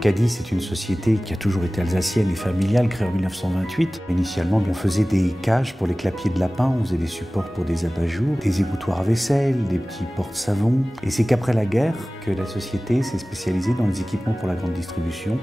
Caddy, c'est une société qui a toujours été alsacienne et familiale, créée en 1928. Initialement, on faisait des cages pour les clapiers de lapin, on faisait des supports pour des abat-jours, des égouttoirs à vaisselle, des petits portes-savons. Et c'est qu'après la guerre que la société s'est spécialisée dans les équipements pour la grande distribution.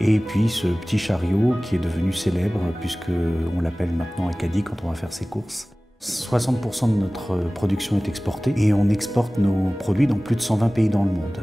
Et puis ce petit chariot qui est devenu célèbre, puisque on l'appelle maintenant Acadie quand on va faire ses courses. 60% de notre production est exportée et on exporte nos produits dans plus de 120 pays dans le monde.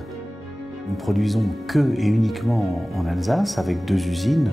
Nous produisons que et uniquement en Alsace avec deux usines,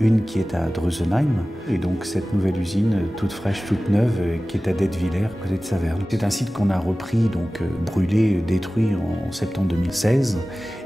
une qui est à Dreusenheim et donc cette nouvelle usine toute fraîche, toute neuve qui est à Detwiller, côté de Saverne. C'est un site qu'on a repris, donc brûlé, détruit en septembre 2016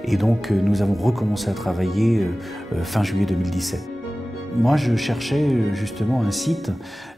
et donc nous avons recommencé à travailler euh, fin juillet 2017. Moi, je cherchais euh, justement un site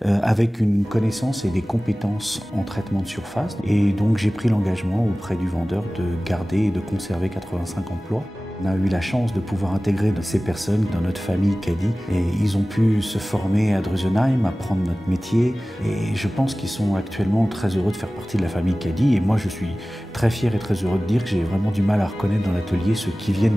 euh, avec une connaissance et des compétences en traitement de surface. Et donc, j'ai pris l'engagement auprès du vendeur de garder et de conserver 85 emplois. On a eu la chance de pouvoir intégrer ces personnes dans notre famille Caddy et ils ont pu se former à Drusenheim, apprendre notre métier et je pense qu'ils sont actuellement très heureux de faire partie de la famille Caddy et moi je suis très fier et très heureux de dire que j'ai vraiment du mal à reconnaître dans l'atelier ceux qui viennent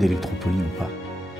d'Electropolis ou pas.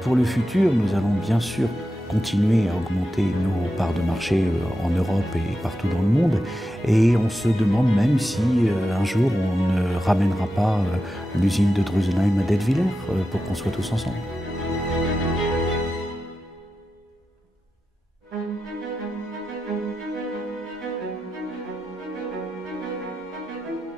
Pour le futur, nous allons bien sûr continuer à augmenter nos parts de marché euh, en Europe et partout dans le monde. Et on se demande même si euh, un jour on ne ramènera pas euh, l'usine de Drusenheim à Detwiller pour qu'on soit tous ensemble.